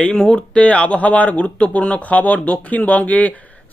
এই মুহূর্তে আবহাওয়ার গুরুত্বপূর্ণ খবর দক্ষিণবঙ্গে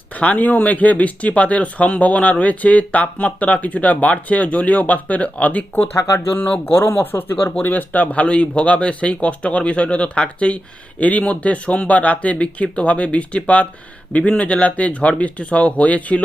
স্থানীয় মেঘে বৃষ্টিপাতের সম্ভাবনা রয়েছে। তাপমাত্রা কিছুটা বাড়ছে। জলীয় বাষ্পের আধিক্য থাকার জন্য গরম অস্বস্তিকর পরিবেশটা ভালোই ভোগাবে। সেই কষ্টকর বিষয়টা তো থাকছেই। এরই মধ্যে সোমবার রাতে বিক্ষিপ্তভাবে বৃষ্টিপাত। বিভিন্ন জেলাতে ঝড় বৃষ্টি সহ হয়েছিল।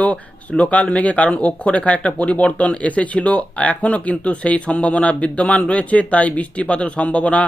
লোকাল মেঘে, কারণ অক্ষরেখা একটা পরিবর্তন এসেছিল। এখনও কিন্তু সেই সম্ভাবনা বিদ্যমান রয়েছে, তাই বৃষ্টিপাতের সম্ভাবনা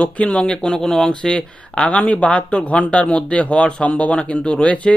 দক্ষিণবঙ্গে কোনো কোনো অংশে আগামী বাহাত্তর ঘণ্টার মধ্যে হওয়ার সম্ভাবনা কিন্তু রয়েছে।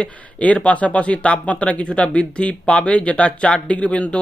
এর পাশাপাশি তাপমাত্রা কিছুটা বৃদ্ধি পাবে, যেটা চার ডিগ্রি পর্যন্ত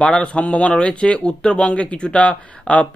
বাড়ার সম্ভাবনা রয়েছে। উত্তরবঙ্গে কিছুটা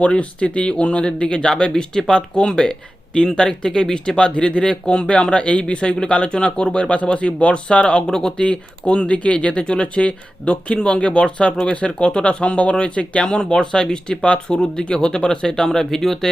পরিস্থিতি উন্নতির দিকে যাবে, বৃষ্টিপাত কমবে। তিন তারিখ থেকে বৃষ্টিপাত ধীরে ধীরে কমবে। আমরা এই বিষয়গুলিকে আলোচনা করব। এর পাশাপাশি বর্ষার অগ্রগতি কোন দিকে যেতে চলেছে? দক্ষিণবঙ্গে বর্ষার প্রবেশের কতটা সম্ভাবনা রয়েছে? কেমন বর্ষায় বৃষ্টিপাত শুরুর দিকে হতে পারে সেটা আমরা ভিডিওতে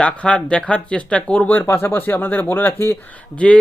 দেখার দেখার চেষ্টা করব। এর পাশাপাশি আপনাদের বলে রাখি যে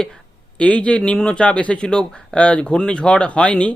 এই যে নিম্নচাপ এসেছিল ঘূর্ণিঝড় হয়নি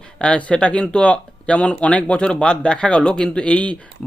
সেটা কিন্তু যেমন অনেক বছর বাদ দেখা গেল, কিন্তু এই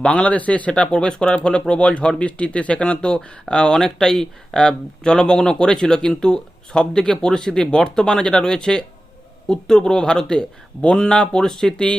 বাংলাদেশে সেটা প্রবেশ করার ফলে প্রবল ঝড় বৃষ্টিতে সেখানে তো অনেকটাই জলমগ্ন করেছিল। কিন্তু সবদিকে পরিস্থিতি বর্তমানে যেটা রয়েছে উত্তর পূর্ব ভারতে বন্যা পরিস্থিতি,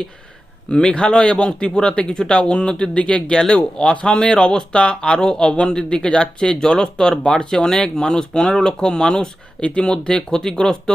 মেঘালয় এবং ত্রিপুরাতে কিছুটা উন্নতির দিকে গেলেও আসামের অবস্থা আরও অবনতির দিকে যাচ্ছে। জলস্তর বাড়ছে অনেক, মানুষ, পনেরো লক্ষ মানুষ ইতিমধ্যে ক্ষতিগ্রস্ত,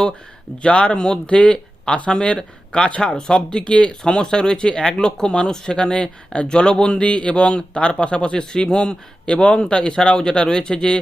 যার মধ্যে আসামের কাছাড় সব দিকে সমস্যা রয়েছে এক লক্ষ মানুষ সেখানে জলবন্দি এবং তার পাশাপাশি শ্রীভূম এবং তা এছাড়াও যেটা রয়েছে যে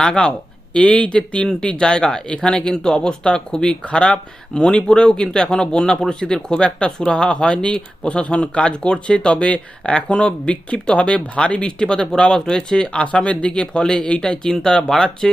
নাগাঁও। এই যে তিনটি জায়গা, এখানে কিন্তু অবস্থা খুবই খারাপ। মণিপুরেও কিন্তু এখনও বন্যা পরিস্থিতির খুব একটা সুরাহা হয়নি। প্রশাসন কাজ করছে, তবে এখনও বিক্ষিপ্তভাবে ভারী বৃষ্টিপাতের পূর্বাভাস রয়েছে। আসামের দিকে ফলে এইটাই চিন্তা বাড়াচ্ছে,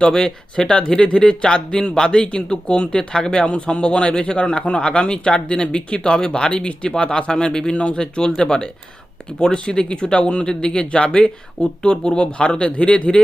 তবে সেটা ধীরে ধীরে চার দিন বাদেই কিন্তু কমতে থাকবে এমন সম্ভাবনায় রয়েছে, কারণ এখনও আগামী চার দিনে বিক্ষিপ্তভাবে ভারী বৃষ্টিপাত আসামের বিভিন্ন অংশে চলতে পারে। পরিস্থিতি কিছুটা উন্নতির দিকে যাবে। উত্তর, পূর্ব ভারতে ধীরে ধীরে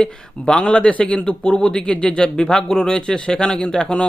বাংলাদেশে কিন্তু পূর্ব দিকের যে বিভাগগুলো রয়েছে, সেখানে কিন্তু এখনও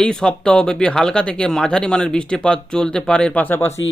এই সপ্তাহব্যাপী হালকা থেকে মাঝারি মানের বৃষ্টিপাত চলতে পারে। পাশাপাশি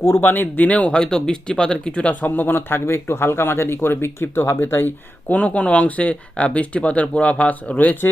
কুরবানির দিনেও হয়তো বৃষ্টিপাতের কিছুটা সম্ভাবনা থাকবে। একটু হালকা মাঝারি করে বিক্ষিপ্তভাবে, তাই কোনো কোনো অংশে বৃষ্টিপাতের পূর্বাভাস রয়েছে।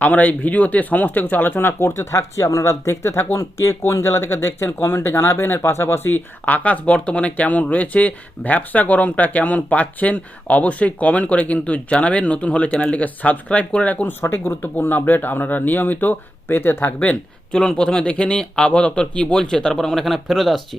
আমরা এই ভিডিওতে সমস্ত কিছু আলোচনা করতে থাকছি। আপনারা দেখতে থাকুন কে কোন জেলা থেকে দেখছেন কমেন্টে জানাবেন। এর পাশাপাশি আকাশ বর্তমানে কেমন রয়েছে ভ্যাবসা গরমটা কেমন পাচ্ছেন, অবশ্যই কমেন্ট করে কিন্তু জানাবেন। নতুন হলে চ্যানেলটিকে সাবস্ক্রাইব করে রাখুন। সঠিক গুরুত্বপূর্ণ আপডেট আপনারা নিয়মিত পেতে থাকবেন। চলুন প্রথমে দেখে নিই আবহাওয়া দপ্তর কী বলছে, তারপর আমরা এখানে ফেরত আসছি।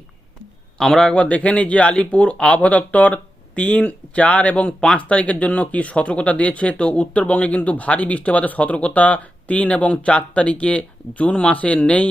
আমরা একবার দেখে নিই যে আলিপুর আবহাওয়া দপ্তর তিন, চার এবং পাঁচ তারিখের জন্য কি সতর্কতা দিয়েছে? তো উত্তরবঙ্গে কিন্তু ভারী বৃষ্টিপাতের সতর্কতা তিন এবং চার তারিখে জুন মাসে নেই।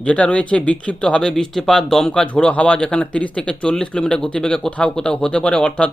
যেটা রয়েছে, বিক্ষিপ্ত হবে বৃষ্টিপাত, দমকা ঝোড়ো হাওয়া যেখানে তিরিশ থেকে চল্লিশ কিলোমিটার গতিবেগে কোথাও কোথাও হতে পারে। অর্থাৎ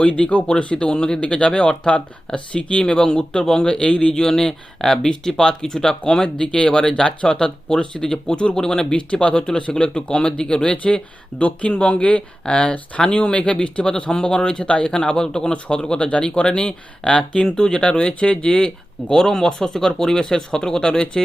ওই দিকেও পরিস্থিতি উন্নতির দিকে যাবে। অর্থাৎ সিকিম এবং উত্তরবঙ্গে এই রিজিয়নে বৃষ্টিপাত কিছুটা কমের দিকে এবারে যাচ্ছে। অর্থাৎ পরিস্থিতি যে প্রচুর পরিমাণে বৃষ্টিপাত হচ্ছিল সেগুলো একটু কমের দিকে রয়েছে। দক্ষিণবঙ্গে স্থানীয় মেঘে বৃষ্টিপাতের সম্ভাবনা রয়েছে, তাই এখানে আপাতত কোনো সতর্কতা জারি করেনি। কিন্তু যেটা রয়েছে যে, গরম অস্বস্তিকর পরিবেশের সতর্কতা রয়েছে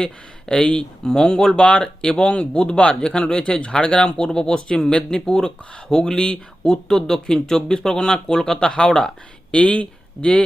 এই মঙ্গলবার এবং বুধবার, যেখানে রয়েছে ঝাড়গ্রাম, পূর্ব পশ্চিম মেদিনীপুর, হুগলি, উত্তর দক্ষিণ চব্বিশ পরগনা, কলকাতা হাওড়া, এই যে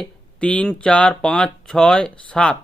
তিন, চার, পাঁচ, ছয়, সাত,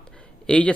এই যে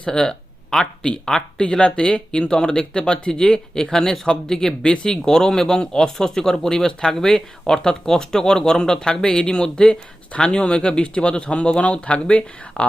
আটটি আটটি জেলাতে কিন্তু আমরা দেখতে পাচ্ছি যে এখানে সবথেকে বেশি গরম এবং অস্বস্তিকর পরিবেশ থাকবে, অর্থাৎ কষ্টকর গরমটা থাকবে। এরই মধ্যে স্থানীয় মেঘে বৃষ্টিপাতের সম্ভাবনাও থাকবে।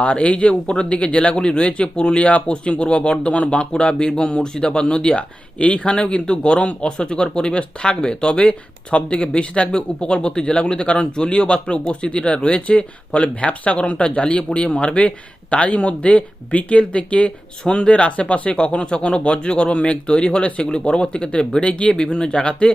আর এই যে উপরের দিকে জেলাগুলি রয়েছে, পুরুলিয়া, পশ্চিম পূর্ব বর্ধমান, বাঁকুড়া, বীরভূম, মুর্শিদাবাদ, নদিয়া, এইখানেও কিন্তু গরম অস্বস্তিকর পরিবেশ থাকবে। তবে সবথেকে বেশি থাকবে উপকূলবর্তী জেলাগুলিতে, কারণ জলীয় বাষ্পের উপস্থিতিটা রয়েছে, ফলে ভ্যাবসা গরমটা জ্বালিয়ে পুড়িয়ে মারবে। তারই মধ্যে বিকেল থেকে সন্ধ্যের আশেপাশে কখনো কখনো বজ্রগর্ভ মেঘ তৈরি হলে সেগুলি পরবর্তী ক্ষেত্রে বেড়ে গিয়ে বিভিন্ন জায়গাতে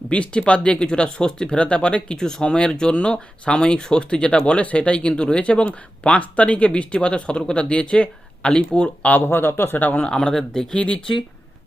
বৃষ্টিপাত দিয়ে কিছুটা স্বস্তি ফেরাতে পারে। কিছু সময়ের জন্য সাময়িক স্বস্তি যেটা বলে সেটাই কিন্তু রয়েছে এবং পাঁচ তারিখে বৃষ্টিপাতের সতর্কতা দিয়েছে আলিপুর আবহাওয়া দপ্তর, সেটা আমাদের দেখিয়ে দিচ্ছি।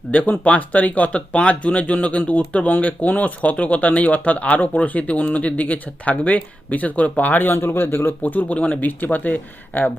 দেখুন, পাঁচ তারিখ অর্থাৎ পাঁচ জুনের জন্য কিন্তু উত্তরবঙ্গে কোনো সতর্কতা নেই, অর্থাৎ আরও পরিস্থিতি উন্নতির দিকে থাকবে। বিশেষ করে পাহাড়ি অঞ্চলগুলো, যেগুলো প্রচুর পরিমাণে বৃষ্টিপাতে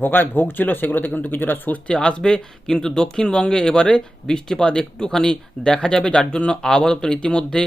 ভোগায় ভুগছিল, সেগুলোতে কিন্তু কিছুটা স্বস্তি আসবে। কিন্তু দক্ষিণবঙ্গে এবারে বৃষ্টিপাত একটুখানি দেখা যাবে, যার জন্য আবহাওয়া দপ্তর ইতিমধ্যে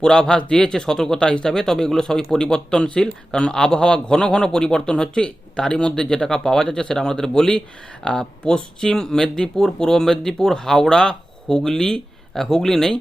পূর্বাভাস দিয়েছে সতর্কতা হিসাবে, তবে এগুলো সবই পরিবর্তনশীল, কারণ আবহাওয়া ঘন ঘন পরিবর্তন হচ্ছে, তারই মধ্যে যে টাকা পাওয়া যাচ্ছে সেটা আমাদের বলি পশ্চিম মেদিনীপুর, পূর্ব মেদিনীপুর, হাওড়া, হুগলি হুগলি নেই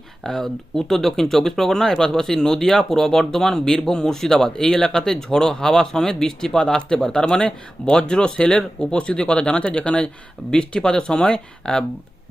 উত্তর, দক্ষিণ চব্বিশ পরগনা, এর পাশাপাশি নদিয়া, পূর্ব বর্ধমান, বীরভূম, মুর্শিদাবাদ, এই এলাকাতে ঝড়ো হাওয়া সমেত বৃষ্টিপাত আসতে পারে। তার মানে বজ্র সেলের উপস্থিতির কথা জানা যায় যেখানে বৃষ্টিপাতের সময়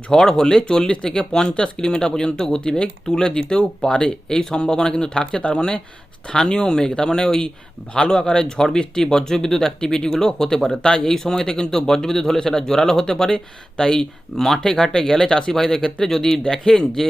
ঝড় হলে চল্লিশ থেকে পঞ্চাশ কিলোমিটার পর্যন্ত গতিবেগ তুলে দিতেও পারে। এই সম্ভাবনা কিন্তু থাকছে, তার মানে স্থানীয় মেঘ, তার মানে ওই ভালো আকারের ঝড় বৃষ্টি, বজ্রবিদ্যুৎ অ্যাক্টিভিটিগুলো হতে পারে। তাই এই সময়তে কিন্তু বজ্রবিদ্যুৎ হলে সেটা জোরালো হতে পারে। তাই মাঠে ঘাটে গেলে চাষি ভাইদের ক্ষেত্রে যদি দেখেন যে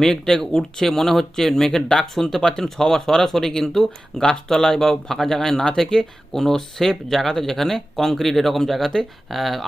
মেঘ টেঘ উঠছে, মনে হচ্ছে মেঘের ডাক শুনতে পাচ্ছেন সবার সরাসরি কিন্তু গাছতলায় বা ফাঁকা জায়গায় না থেকে কোনো সেফ জায়গাতে যেখানে কংক্রিট এরকম জায়গাতে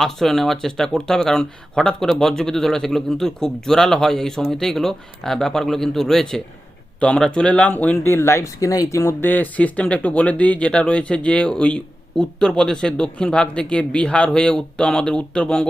আশ্রয় নেওয়ার চেষ্টা করতে হবে। কারণ হঠাৎ করে বজ্রবিদ্যুৎ হলে, সেগুলো কিন্তু খুব জোরালো হয় এই সময়তে, এগুলো ব্যাপারগুলো কিন্তু রয়েছে। তো আমরা চলে এলাম উইন্ডি লাইভ স্ক্রিনে ইতিমধ্যে সিস্টেমটা একটু বলে দিই, যেটা রয়েছে যে ওই উত্তরপ্রদেশের দক্ষিণ ভাগ থেকে বিহার হয়ে উত্তর আমাদের উত্তরবঙ্গ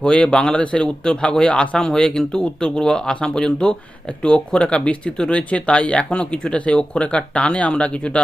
হয়ে বাংলাদেশের উত্তর ভাগ হয়ে আসাম হয়ে কিন্তু উত্তর পূর্ব আসাম পর্যন্ত একটি অক্ষরেখা বিস্তৃত রয়েছে। তাই এখনও কিছুটা সেই অক্ষরেখার টানে আমরা কিছুটা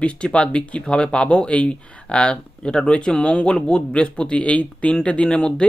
বৃষ্টিপাত বিক্ষিপ্তভাবে পাবো। এই যেটা রয়েছে মঙ্গল বুধ বৃহস্পতি, এই তিনটে দিনের মধ্যে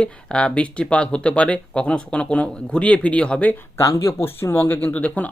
বৃষ্টিপাত হতে পারে। কখনো কখনো কোনো ঘুরিয়ে ফিরিয়ে হবে। গাঙ্গীয় পশ্চিমবঙ্গে কিন্তু দেখুন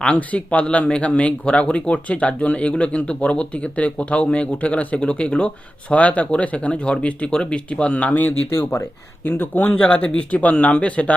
আংশিক পাতলা মেঘা মেঘ ঘোরাঘুরি করছে, যার জন্য এগুলো কিন্তু পরবর্তী ক্ষেত্রে কোথাও মেঘ উঠে গেলে সেগুলোকে এগুলো সহায়তা করে সেখানে ঝড় বৃষ্টি করে বৃষ্টিপাত নামিয়ে দিতেও পারে। কিন্তু কোন জায়গাতে বৃষ্টিপাত নামবে সেটা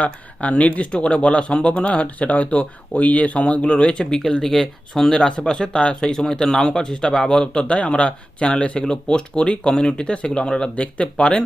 নির্দিষ্ট করে বলা সম্ভব নয়। সেটা হয়তো ওই যে সময়গুলো রয়েছে, বিকেল থেকে সন্ধ্যের আশেপাশে, তা সেই সময়তে নামকার হিসাবে আবহাওয়া দপ্তর দেয়। আমরা চ্যানেলে সেগুলো পোস্ট করি, কমিউনিটিতে সেগুলো আপনারা দেখতে পারেন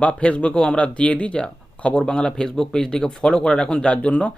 বা ফেসবুকেও আমরা দিয়ে দিই, যা খবর বাংলা ফেসবুক পেজটিকে ফলো করে রাখুন। যার জন্য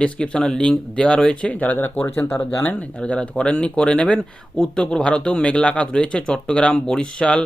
ডিসক্রিপশনে লিঙ্ক দেওয়া রয়েছে। যারা যারা করেছেন তারা জানেন, যারা যারা করেননি করে নেবেন। উত্তর পূর্ব ভারতেও মেঘলা আকাশ রয়েছে। চট্টগ্রাম, বরিশাল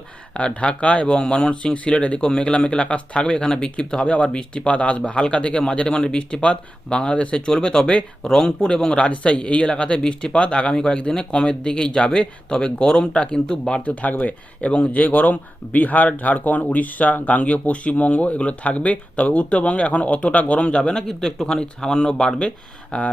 ঢাকা এবং ময়মনসিংহ, সিলেট এদিকেও মেঘলা মেঘলা আকাশ থাকবে। এখানে বিক্ষিপ্ত হবে, আবার বৃষ্টিপাত আসবে। হালকা থেকে মাঝারি মানের বৃষ্টিপাত বাংলাদেশে চলবে। তবে রংপুর এবং রাজশাহী এই এলাকাতে বৃষ্টিপাত আগামী কয়েকদিনে কমের দিকেই যাবে। তবে গরমটা কিন্তু বাড়তে থাকবে। এবং যে গরম বিহার, ঝাড়খণ্ড, উড়িষ্যা, গাঙ্গীয় পশ্চিমবঙ্গ, এগুলো থাকবে। তবে উত্তরবঙ্গে এখন অতটা গরম যাবে না, কিন্তু একটুখানি সামান্য বাড়বে।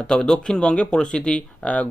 তবে দক্ষিণবঙ্গে পরিস্থিতি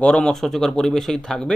গরম অস্বস্তিকর পরিবেশেই থাকবে।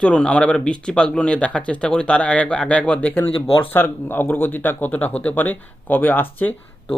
চলুন, আমরা এবার বৃষ্টিপাতগুলো নিয়ে দেখার চেষ্টা করি। তার আগে আগে একবার দেখে নিই যে বর্ষার অগ্রগতিটা কতটা হতে পারে, কবে আসছে। তো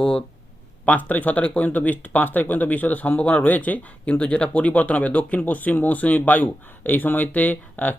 পাঁচ তারিখ, ছ তারিখ পর্যন্ত বৃষ্টি, পাঁচ তারিখ পর্যন্ত বৃষ্টি হতে সম্ভাবনা রয়েছে, কিন্তু যেটা পরিবর্তন হবে, দক্ষিণ, পশ্চিম মৌসুমি বায়ু এই সময়তে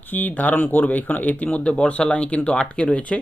কী ধারণ করবে? এখানে ইতিমধ্যে বর্ষা লাইন কিন্তু আটকে রয়েছে।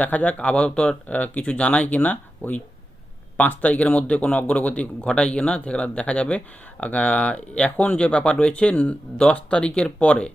দেখা যাক আপাতত কিছু জানাই কিনা ওই পাঁচ তারিখের মধ্যে কোনো অগ্রগতি ঘটায় কিনা সেটা দেখা যাবে। এখন যে ব্যাপার রয়েছে ন- দশ তারিখের পরে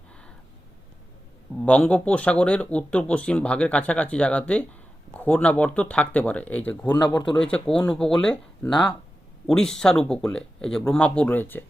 বঙ্গোপসাগরের উত্তর পশ্চিম ভাগের কাছাকাছি জায়গাতে ঘূর্ণাবর্ত থাকতে পারে। এই যে ঘূর্ণাবর্ত রয়েছে কোন উপকূলে? না, উড়িষ্যার উপকূলে, এই যে ব্রহ্মাপুর রয়েছে।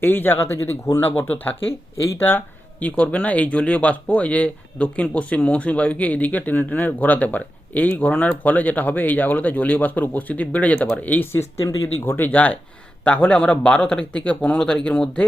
এই জায়গাতে যদি ঘূর্ণাবর্ত থাকে, এইটা কি করবে না? এই জলীয় বাষ্প, এই যে দক্ষিণ পশ্চিম মৌসুমী বায়ুকে এইদিকে টেনে টেনে ঘোরাতে পারে। এই ঘটনার ফলে যেটা হবে, এই জায়গাগুলোতে জলীয় বাষ্পের উপস্থিতি বেড়ে যেতে পারে। এই সিস্টেমটি যদি ঘটে যায়, তাহলে আমরা বারো তারিখ থেকে পনেরো তারিখের মধ্যে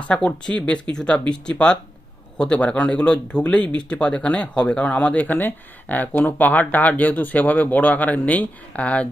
আশা করছি বেশ কিছুটা বৃষ্টিপাত হতে পারে। কারণ এগুলো ঢুকলেই বৃষ্টিপাত এখানে হবে। কারণ আমাদের এখানে কোনো পাহাড় টাহাড় যেহেতু সেভাবে বড় আকারে নেই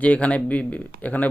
যে এখানে এখানে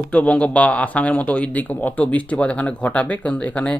উত্তরবঙ্গ বা আসামের মতো ওই দিকে অত বৃষ্টিপাত এখানে ঘটাবে। কিন্তু এখানে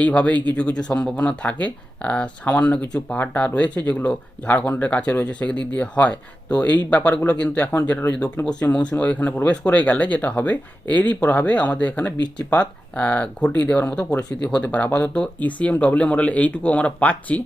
এইভাবেই কিছু কিছু সম্ভাবনা থাকে। সামান্য কিছু পাহাড় টাহাড় রয়েছে যেগুলো ঝাড়খণ্ডের কাছে রয়েছে, সেদিক দিয়ে হয়। তো এই ব্যাপারগুলো কিন্তু এখন যেটা রয়েছে, দক্ষিণ পশ্চিম মৌসুমী এখানে প্রবেশ করে গেলে যেটা হবে, এরই প্রভাবে আমাদের এখানে বৃষ্টিপাত ঘটিয়ে দেওয়ার মতো পরিস্থিতি হতে পারে। আপাতত ইসিএম ডব্লিউ মডেলে এইটুকু আমরা পাচ্ছি।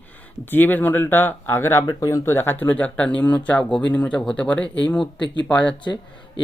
জিএফএস মডেলটা আগের আপডেট পর্যন্ত দেখাচ্ছিল যে একটা নিম্নচাপ, গভীর নিম্নচাপ হতে পারে। এই মুহূর্তে কি পাওয়া যাচ্ছে?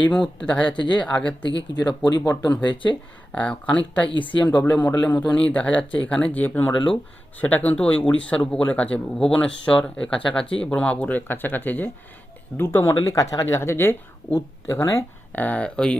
এই মুহূর্তে দেখা যাচ্ছে যে আগের থেকে কিছুটা পরিবর্তন হয়েছে। খানিকটা ইসিএম ডব্লিউ মডেলের মতনই দেখা যাচ্ছে এখানে জিএফএস মডেলও সেটা কিন্তু ওই উড়িষ্যার উপকূলের কাছে, ভুবনেশ্বর এর কাছাকাছি, ব্রহ্মাপুরের কাছাকাছি যে দুটো মডেলই কাছাকাছি দেখা যাচ্ছে যে এখানে ওই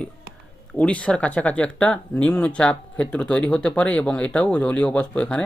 উড়িষ্যার কাছাকাছি একটা নিম্নচাপ ক্ষেত্র তৈরি হতে পারে এবং এটাও জলীয় বাষ্প এখানে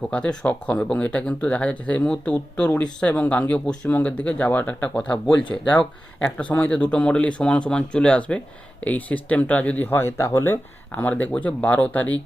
ঢোকাতে সক্ষম এবং এটা কিন্তু দেখা যাচ্ছে সেই মুহূর্তে উত্তর উড়িষ্যা এবং গাঙ্গীয় পশ্চিমবঙ্গের দিকে যাওয়ার একটা কথা বলছে। যাই হোক, একটা সময়তে দুটো মডেলই সমান সমান চলে আসবে। এই সিস্টেমটা যদি হয় তাহলে আমরা দেখব যে বারো তারিখ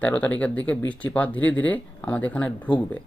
তেরো তারিখের দিকে বৃষ্টিপাত ধীরে ধীরে আমাদের এখানে ঢুকবে।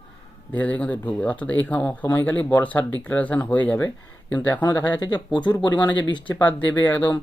ধীরে ধীরে কিন্তু ঢুকবে। অর্থাৎ এই সম- সময়কালেই বর্ষার ডিক্লারেশন হয়ে যাবে। কিন্তু এখনও দেখা যাচ্ছে যে প্রচুর পরিমাণে যে বৃষ্টিপাত দেবে একদম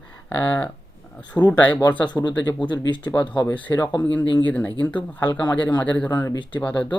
শুরুটায় বর্ষা শুরুতে যে প্রচুর বৃষ্টিপাত হবে, সেরকম কিন্তু ইঙ্গিত নেই। কিন্তু হালকা মাঝারি মাঝারি ধরনের বৃষ্টিপাত হয়তো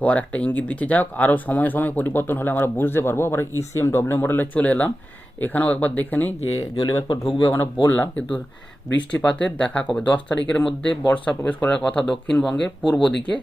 হওয়ার একটা ইঙ্গিত দিচ্ছে। যাই হোক, আরও সময়ে সময়ে পরিবর্তন হলে আমরা বুঝতে পারব। আবার ইসিএম ডব্লিউ মডেলে চলে এলাম। এখানেও একবার দেখে নিই যে জলীয়বাষ্প ঢুকবে আমরা বললাম, কিন্তু বৃষ্টিপাতের দেখা কবে? দশ তারিখের মধ্যে বর্ষা প্রবেশ করার কথা দক্ষিণবঙ্গে, পূর্ব দিকে,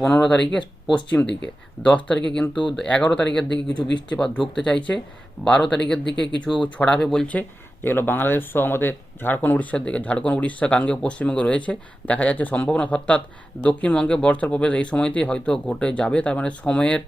পনেরো তারিখে, পশ্চিম দিকে। দশ তারিখে কিন্তু এগারো তারিখের দিকে কিছু বৃষ্টিপাত ঢুকতে চাইছে। বারো তারিখের দিকে কিছু ছড়াবে বলছে। যেগুলো বাংলাদেশ সহ আমাদের ঝাড়খণ্ড, উড়িষ্যার দিকে, ঝাড়খণ্ড, উড়িষ্যা গাঙ্গেয় পশ্চিমবঙ্গে রয়েছে। দেখা যাচ্ছে সম্ভাবনা, অর্থাৎ দক্ষিণবঙ্গে বর্ষার প্রবেশ এই সময়তেই হয়তো ঘটে যাবে। তার মানে সময়ের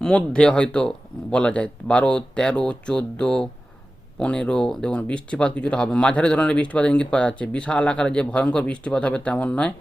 মধ্যে হয়তো বলা যায় বারো, তেরো, চোদ্দ, পনেরো, দেখুন বৃষ্টিপাত কিছুটা হবে। মাঝারি ধরনের বৃষ্টিপাতের ইঙ্গিত পাওয়া যাচ্ছে। বিশাল আকারে যে ভয়ঙ্কর বৃষ্টিপাত হবে তেমন নয়,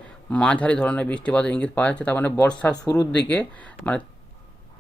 মাঝারি ধরনের বৃষ্টিপাতের ইঙ্গিত পাওয়া যাচ্ছে। তার মানে বর্ষার শুরুর দিকে মানে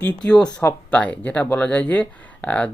তৃতীয় সপ্তাহে যেটা বলা যায় যে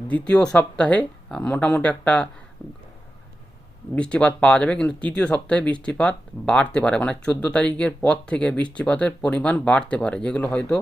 দ্বিতীয় সপ্তাহে মোটামুটি একটা বৃষ্টিপাত পাওয়া যাবে, কিন্তু তৃতীয় সপ্তাহে বৃষ্টিপাত বাড়তে পারে। মানে চোদ্দ তারিখের পর থেকে বৃষ্টিপাতের পরিমাণ বাড়তে পারে, যেগুলো হয়তো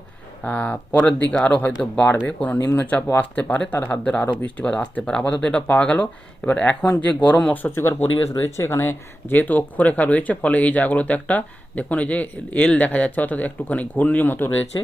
পরের দিকে আরও হয়তো বাড়বে। কোনো নিম্নচাপও আসতে পারে, তার হাত ধরে আরও বৃষ্টিপাত আসতে পারে। আপাতত এটা পাওয়া গেল। এবার এখন যে গরম অস্বস্তিকর পরিবেশ রয়েছে, এখানে যেহেতু অক্ষরেখা রয়েছে, ফলে এই জায়গাগুলোতে একটা দেখুন, এই যে এল দেখা যাচ্ছে, অর্থাৎ একটুখানি ঘূর্ণির মতো রয়েছে।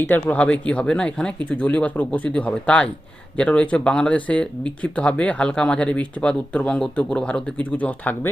এইটার প্রভাবে কি হবে না? এখানে কিছু জলীয় বাষ্পের উপস্থিতি হবে। তাই যেটা রয়েছে, বাংলাদেশে বিক্ষিপ্ত হবে, হালকা মাঝারি বৃষ্টিপাত, উত্তরবঙ্গ, উত্তর পূর্ব ভারতে কিছু কিছু থাকবে।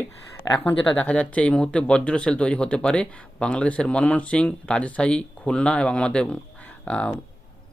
এখন যেটা দেখা যাচ্ছে, এই মুহূর্তে বজ্রশেল তৈরি হতে পারে। বাংলাদেশের মনমোহন সিং, রাজশাহী, খুলনা এবং আমাদের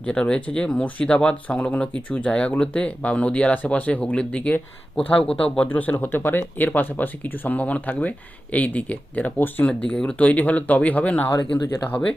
যেটা রয়েছে যে মুর্শিদাবাদ সংলগ্ন কিছু জায়গাগুলোতে বা নদিয়ার আশেপাশে হুগলির দিকে কোথাও কোথাও বজ্রশেল হতে পারে। এর পাশাপাশি কিছু সম্ভাবনা থাকবে এই দিকে, যেটা পশ্চিমের দিকে। এগুলো তৈরি হলে তবেই হবে, না হলে কিন্তু যেটা হবে,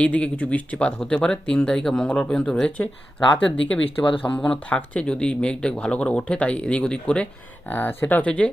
এই দিকে কিছু বৃষ্টিপাত হতে পারে। তিন তারিখে মঙ্গলবার পর্যন্ত রয়েছে। রাতের দিকে বৃষ্টিপাতের সম্ভাবনা থাকছে। যদি মেঘ ভালো করে ওঠে, তাই এদিক ওদিক করে সেটা হচ্ছে যে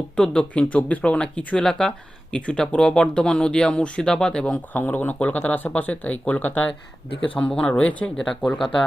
উত্তর, দক্ষিণ চব্বিশ পরগনা কিছু এলাকা, কিছুটা পূর্ব বর্ধমান, নদিয়া, মুর্শিদাবাদ এবং সংলগ্ন কলকাতার আশেপাশে। তাই কলকাতায় দিকে সম্ভাবনা রয়েছে, যেটা কলকাতা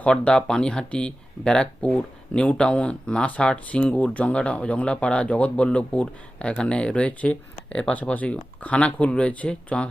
খড়দা পানিহাটি, ব্যারাকপুর, নিউ টাউন মাসহাট সিঙ্গুর জঙ্গলা জংলাপাড়া জগৎবল্লভপুর এখানে রয়েছে। এর পাশাপাশি খানাখুল রয়েছে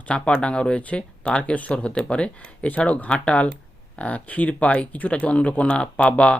চাঁপাডাঙ্গা রয়েছে, তারকেশ্বর হতে পারে। এছাড়াও ঘাটাল ক্ষীরপাই, কিছুটা চন্দ্রকোনা, পাবা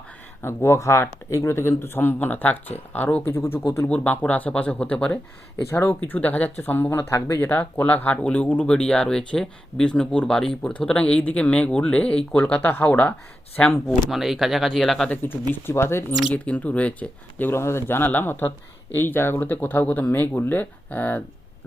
গোয়াঘাট, এগুলোতে কিন্তু সম্ভাবনা থাকছে। আরও কিছু কিছু কতুলপুর বাঁকুড়া আশেপাশে হতে পারে। এছাড়াও কিছু দেখা যাচ্ছে সম্ভাবনা থাকবে, যেটা কোলাঘাট উলু উলুবেড়িয়া রয়েছে, বিষ্ণুপুর, বারুইপুর। সুতরাং এই দিকে মেঘ উঠলে এই কলকাতা, হাওড়া, শ্যামপুর মানে এই কাছাকাছি এলাকাতে কিছু বৃষ্টিপাতের ইঙ্গিত কিন্তু রয়েছে, যেগুলো আমাদের জানালাম। অর্থাৎ এই জায়গাগুলোতে কোথাও কোথাও মেঘ উঠলে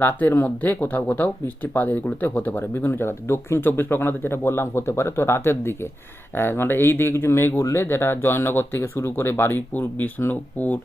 রাতের মধ্যে কোথাও কোথাও বৃষ্টিপাত এগুলোতে হতে পারে, বিভিন্ন জায়গাতে। দক্ষিণ চব্বিশ পরগনাতে যেটা বললাম হতে পারে, তো রাতের দিকে মানে এই দিকে কিছু মেঘ উঠলে যেটা জয়নগর থেকে শুরু করে বারুইপুর, বিষ্ণুপুর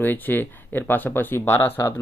রয়েছে, এর পাশাপাশি বারাসাত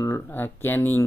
ক্যানিং,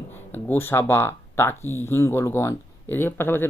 গোসাবা, টাকি, হিঙ্গলগঞ্জ, এদিকে পাশাপাশি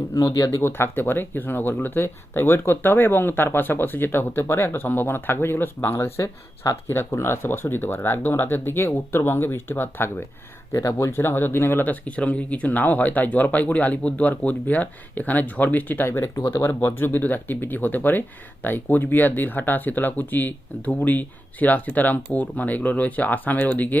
নদিয়ার দিকেও থাকতে পারে কৃষ্ণনগরগুলোতে। তাই ওয়েট করতে হবে এবং তার পাশাপাশি যেটা হতে পারে, একটা সম্ভাবনা থাকবে যেগুলো বাংলাদেশের সাতক্ষীরা, খুলনার আশেপাশেও দিতে পারে। একদম রাতের দিকে উত্তরবঙ্গে বৃষ্টিপাত থাকবে। যেটা বলছিলাম, হয়তো দিনের বেলাতে সেরকম কিছু নাও হয়, তাই জলপাইগুড়ি, আলিপুরদুয়ার, কোচবিহার, এখানে ঝড় বৃষ্টি টাইপের একটু হতে পারে, বজ্রবিদ্যুৎ অ্যাক্টিভিটি হতে পারে। তাই কোচবিহার, দিলহাটা, শীতলাকুচি, ধুবড়ি সিরা সীতারামপুর মানে এগুলো রয়েছে আসামের ওদিকে।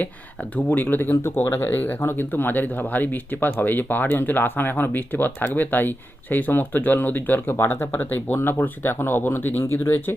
ধুবুর এগুলোতে কিন্তু কোকড়া এখনও কিন্তু মাঝারি ভারী বৃষ্টিপাত হবে। এই যে পাহাড়ি অঞ্চলে আসামে এখনও বৃষ্টিপাত থাকবে, তাই সেই সমস্ত জল, নদীর জলকে বাড়াতে পারে। তাই বন্যা পরিস্থিতি এখনও অবনতির ইঙ্গিত রয়েছে।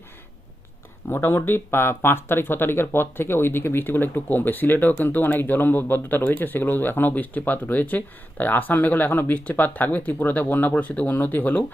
মোটামুটি পাঁচ তারিখ, ছ তারিখের পর থেকে ওই দিকে বৃষ্টিগুলো একটু কমবে। সিলেটেও কিন্তু অনেক জলবদ্ধতা রয়েছে, সেগুলো এখনও বৃষ্টিপাত রয়েছে। তাই আসাম মেঘালয় এখনও বৃষ্টিপাত থাকবে, ত্রিপুরাতে বন্যা পরিস্থিতি উন্নতি হলেও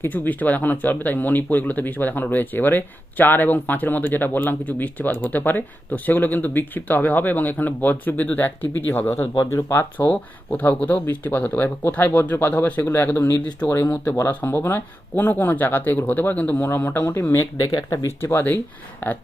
কিছু বৃষ্টিপাত এখনও চলবে, তাই মণিপুর এগুলোতে বৃষ্টিপাত এখনও রয়েছে। এবারে চার এবং পাঁচের মধ্যে যেটা বললাম, কিছু বৃষ্টিপাত হতে পারে। তো সেগুলো কিন্তু বিক্ষিপ্তভাবে হবে হবে এবং এখানে বজ্রবিদ্যুৎ অ্যাক্টিভিটি হবে, অর্থাৎ বজ্রপাত সহ কোথাও কোথাও বৃষ্টিপাত হতে পারে। কোথায় বজ্রপাত হবে সেগুলো একদম নির্দিষ্ট করে এই মুহূর্তে বলা সম্ভব নয়। কোনো কোনো জায়গাতে এগুলো হতে পারে, কিন্তু মোটা- মোটামুটি মেঘ ডেকে একটা বৃষ্টিপাত এই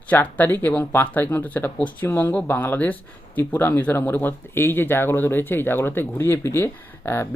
চার তারিখ এবং পাঁচ তারিখ মধ্যে সেটা পশ্চিমবঙ্গ বাংলাদেশ ত্রিপুরা, মিজোরাম, মণিপুর এই যে জায়গাগুলোতে রয়েছে, এই জায়গাগুলোতে ঘুরিয়ে ফিরিয়ে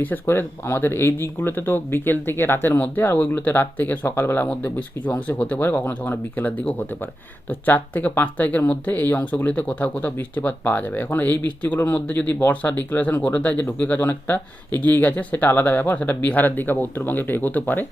বিশেষ করে আমাদের এই দিকগুলোতে তো বিকেল থেকে রাতের মধ্যে, আর ওইগুলোতে রাত থেকে সকালবেলার মধ্যে বেশ কিছু অংশে হতে পারে, কখনো কখনো বিকেলের দিকেও হতে পারে। তো চার থেকে পাঁচ তারিখের মধ্যে এই অংশগুলিতে কোথাও কোথাও বৃষ্টিপাত পাওয়া যাবে। এখন এই বৃষ্টিগুলোর মধ্যে যদি বর্ষা ডিক্লারেশন করে দেয় যে ঢুকে গেছে অনেকটা, এগিয়ে গেছে, সেটা আলাদা ব্যাপার, সেটা বিহারের দিকে বা উত্তরবঙ্গে একটু এগোতে পারে।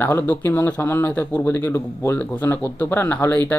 না হলে দক্ষিণবঙ্গে সামান্য হয়তো পূর্ব দিকে একটু ঘোষণা করতে পারে না হলে এটা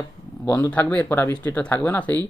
বন্ধ থাকবে, এরপর আর বৃষ্টিটা থাকবে না। সেই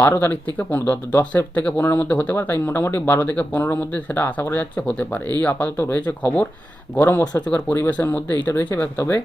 বারো তারিখ থেকে পনেরো দশের থেকে পনেরোর মধ্যে হতে পারে, তাই মোটামুটি বারো থেকে পনেরোর মধ্যে সেটা আশা করা যাচ্ছে হতে পারে। এই আপাতত রয়েছে খবর। গরম অস্বস্তিকর পরিবেশের মধ্যে এইটা রয়েছে। তবে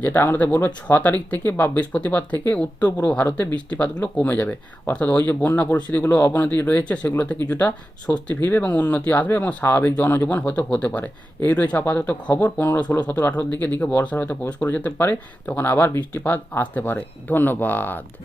যেটা আমাদের বলব, ছ তারিখ থেকে বা বৃহস্পতিবার থেকে উত্তর পূর্ব ভারতে বৃষ্টিপাতগুলো কমে যাবে। অর্থাৎ ওই যে বন্যা পরিস্থিতিগুলো অবনতি রয়েছে, সেগুলোতে কিছুটা স্বস্তি ফিরবে এবং উন্নতি আসবে এবং স্বাভাবিক জনজীবন হতে হতে পারে। এই রয়েছে আপাতত খবর। পনেরো, ষোলো, সতেরো, আঠেরোর দিকে দিকে বর্ষার হয়তো প্রবেশ করে যেতে পারে, তখন আবার বৃষ্টিপাত আসতে পারে। ধন্যবাদ।